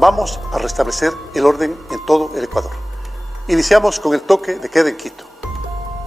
vamos a restablecer el orden en todo el Ecuador. Iniciamos con el toque de queda en Quito.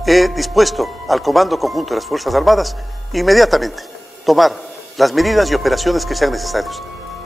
He dispuesto al Comando Conjunto de las Fuerzas Armadas inmediatamente tomar las medidas y operaciones que sean necesarias.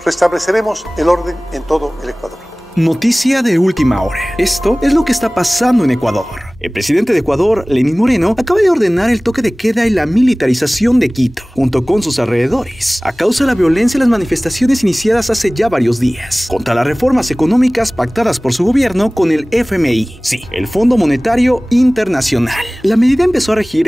Restableceremos el orden en todo el Ecuador. Noticia de última hora. Esto es lo que está pasando en Ecuador. El presidente de Ecuador, Lenín Moreno, acaba de ordenar el toque de queda y la militarización de Quito, junto con sus alrededores, a causa de la violencia y las manifestaciones iniciadas hace ya varios días, contra las reformas económicas pactadas por su gobierno con el FMI, sí, el Fondo Monetario Internacional. La medida empezó a regir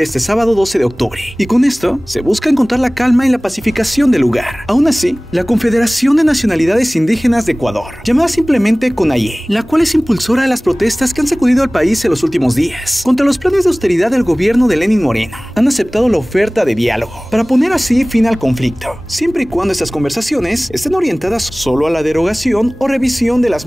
este sábado 12 de octubre, y con esto se busca encontrar la calma y la pacificación del lugar. Aún así, la Confederación de Nacionalidades Indígenas de Ecuador, llamada simplemente CONAIE, la cual es impulsora de las protestas que han sacudido al país en los últimos días, contra los planes de austeridad del gobierno de Lenin Moreno. Han aceptado la oferta de diálogo para poner así fin al conflicto, siempre y cuando estas conversaciones estén orientadas solo a la derogación o revisión de las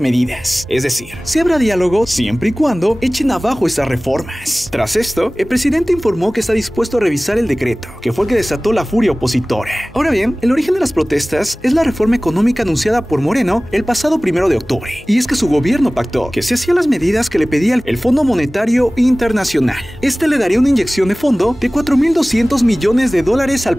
medidas. Es decir, si habrá diálogo siempre y cuando echen abajo estas reformas. Tras esto, el presidente informó que está dispuesto a revisar el decreto, que fue el que desató la furia opositora. Ahora bien, el origen de las protestas es la reforma económica anunciada por Moreno el pasado primero de octubre, y es que su gobierno pactó que se hacían las medidas que le pedía el Fondo Monetario Internacional. Este le daría una inyección de fondo de 4.200 millones de dólares al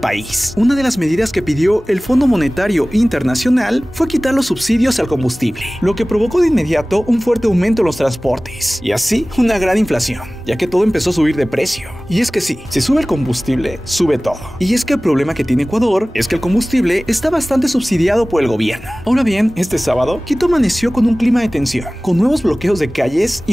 país. Una de las medidas que pidió el Fondo Monetario Internacional fue quitar los subsidios al combustible, lo que provocó de inmediato un fuerte aumento en los transportes y así una gran inflación, ya que todo empezó a subir de precio. Y es que sí, si sube el combustible, sube todo. Y es que el problema que tiene Ecuador es que el combustible está bastante subsidiado por el gobierno. Ahora bien, este sábado, Quito amaneció con un clima de tensión, con nuevos bloqueos de calles y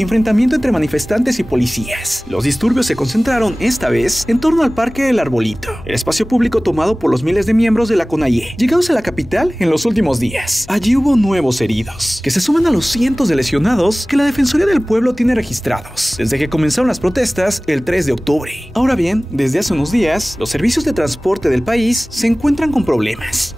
enfrentamiento entre manifestantes y policías. Los disturbios se concentraron esta vez en torno al Parque del Arbolito, el espacio público tomado por los miles de miembros de la CONAIE, llegados a la capital en los últimos días. Allí hubo nuevos heridos, que se suman a los cientos de lesionados que la Defensoría del Pueblo tiene registrados desde que comenzaron las protestas el 3 de octubre. Ahora bien, desde hace unos días, los servicios de transporte del país se encuentran con problemas,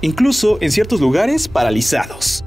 incluso en ciertos lugares paralizados.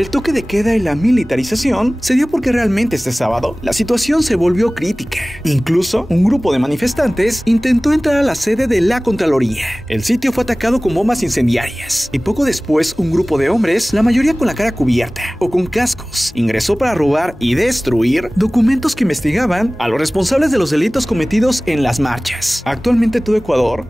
El toque de queda y la militarización se dio porque realmente este sábado la situación se volvió crítica. Incluso un grupo de manifestantes intentó entrar a la sede de la Contraloría. El sitio fue atacado con bombas incendiarias y poco después un grupo de hombres, la mayoría con la cara cubierta o con cascos, ingresó para robar y destruir documentos que investigaban a los responsables de los delitos cometidos en las marchas. Actualmente todo Ecuador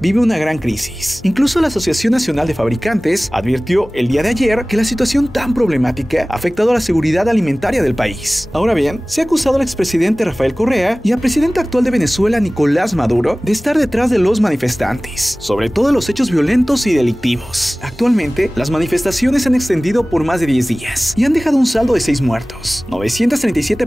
vive una gran crisis. Incluso la Asociación Nacional de Fabricantes advirtió el día de ayer que la situación tan problemática ha afectado a la seguridad alimentaria del país. Ahora bien, se ha acusado al expresidente Rafael Correa y al presidente actual de Venezuela, Nicolás Maduro, de estar detrás de los manifestantes, sobre todo los hechos violentos y delictivos. Actualmente, las manifestaciones se han extendido por más de 10 días y han dejado un saldo de 6 muertos, 937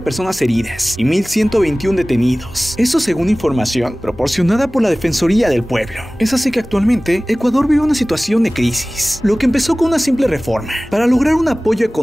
personas heridas y 1.121 detenidos. Eso según información proporcionada por la Defensoría del Pueblo. Es así que actualmente Ecuador vive una situación de crisis, lo que empezó con una simple reforma para lograr un apoyo económico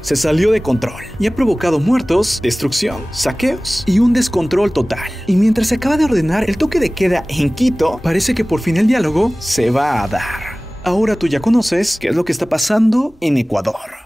se salió de control y ha provocado muertos, destrucción, saqueos y un descontrol total. Y mientras se acaba de ordenar el toque de queda en Quito, parece que por fin el diálogo se va a dar. Ahora tú ya conoces qué es lo que está pasando en Ecuador.